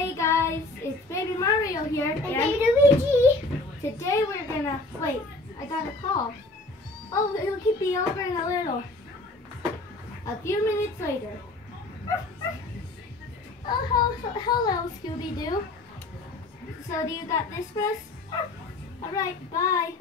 Hey guys, it's Baby Mario here. And And Baby Luigi. today we're gonna, wait, I got a call. Oh, it'll keep me over in a little. A few minutes later. Oh, hel- hello, Scooby-Doo. So do you got this for us? All right, bye.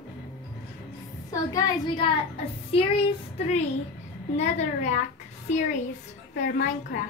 So guys, we got a Series 3 Netherrack series for Minecraft.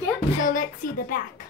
Yep. So let's see the back.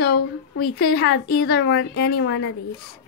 So we could have either one, any one of these.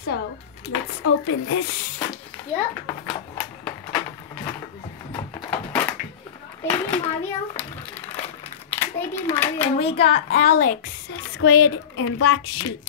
So let's open this. Yep. Baby Mario. Baby Mario. And we got Alex, Squid, and Black Sheep.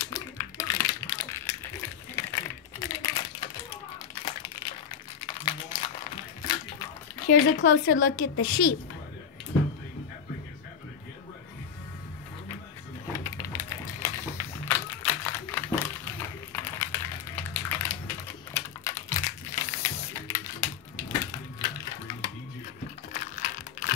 Here's a closer look at the sheep.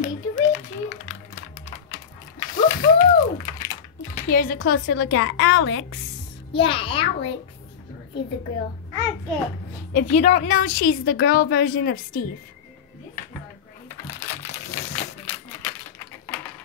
Baby Luigi. Woohoo! Here's a closer look at Alex. Yeah, Alex. She's a girl. Okay. If you don't know, she's the girl version of Steve.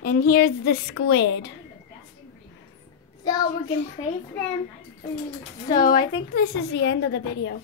And here's the squid. So we're gonna praise them. So I think this is the end of the video.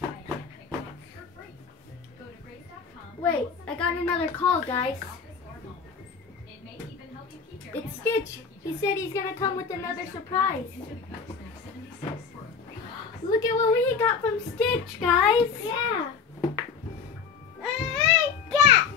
Wait, I got another call, guys. It's Stitch. He said he's gonna come with another surprise. Look at what we got from Stitch, guys. Yeah. I got.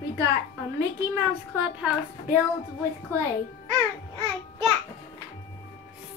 We got a Mickey Mouse Clubhouse built with clay. I, I got.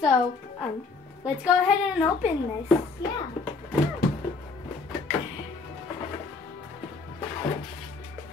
So, um, let's go ahead and open this. Yeah.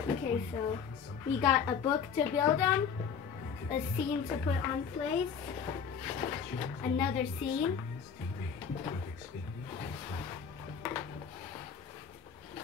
Okay, so we got a book to build them, a scene to put on place, another scene.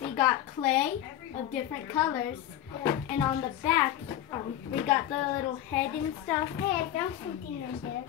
We got clay of different colors, and on the back, um, we got the little head and stuff. Hey, I found something in there.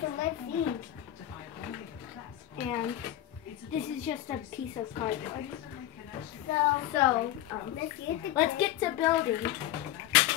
So let's see. And this is just a piece of cardboard. So So, um, let's get let's get to building.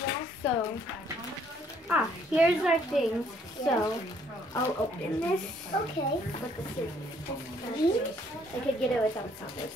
Yeah. So, ah, here's our things. So, I'll open this Okay. with the scissors. I could get it without scissors.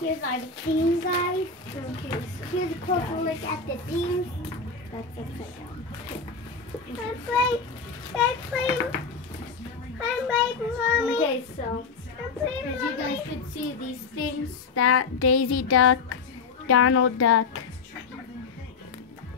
Here's our theme, guys. Okay, Here's a closer look at the themes. that's upside down. I'm playing. I'm playing. I'm playing, mommy. Okay, so as you guys could see, these things that Daisy Duck, Donald Duck,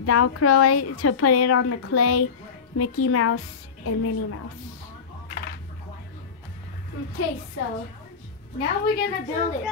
Velcro to put it on the clay, Mickey Mouse, and Minnie Mouse. Okay, so now we're gonna build it.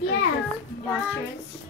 Yeah. Washers.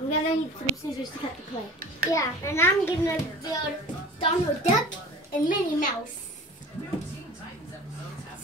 I'm gonna need some scissors to cut the clay. Yeah, and I'm gonna build Donald Duck and Minnie Mouse.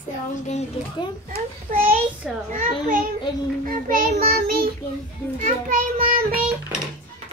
So I'm gonna get them. So I'm playing. and I'm playing, mommy. I'm the- mommy.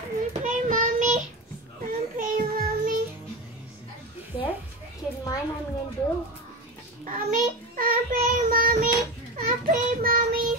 I'm playing, mommy. I'm playing, mommy. There. Here's mine. I'm gonna do. Mommy, I'm playing, mommy. I'm playing, mommy.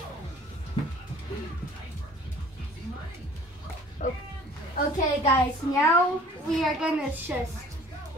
Okay, guys. Now we are gonna just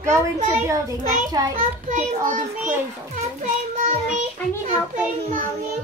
go into play- building. Let's try to play, get all these mommy. clays open. playing, mommy. I need help I'm playing, playing mommy.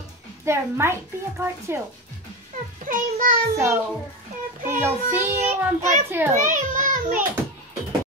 There might be a part two. So, we'll see you on part two.